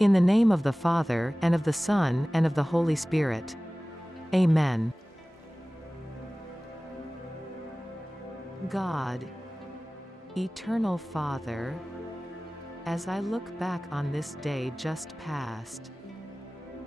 In the name of the Father, and of the Son, and of the Holy Spirit. Amen. God, Eternal Father, as I look back on this day just past,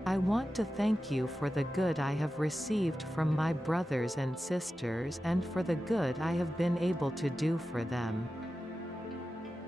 I want to thank you for the good I have received from my brothers and sisters and for the good I have been able to do for them.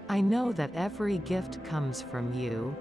I know that every gift comes from you,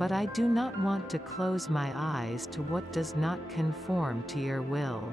but I do not want to close my eyes to what does not conform to your will.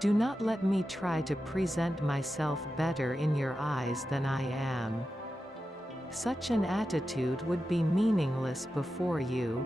Do not let me try to present myself better in your eyes than I am. Such an attitude would be meaningless before you.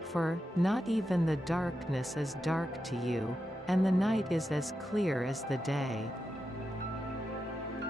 For, not even the darkness is dark to you, and the night is as clear as the day.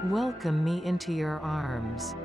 Welcome me into your arms.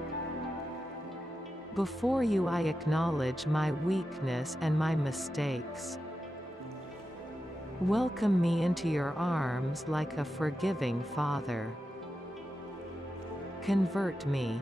Before you I acknowledge my weakness and my mistakes. Welcome me into your arms like a forgiving father. Convert me.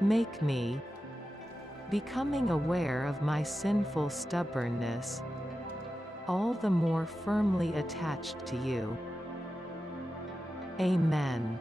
Make me. Becoming aware of my sinful stubbornness. All the more firmly attached to you. Amen.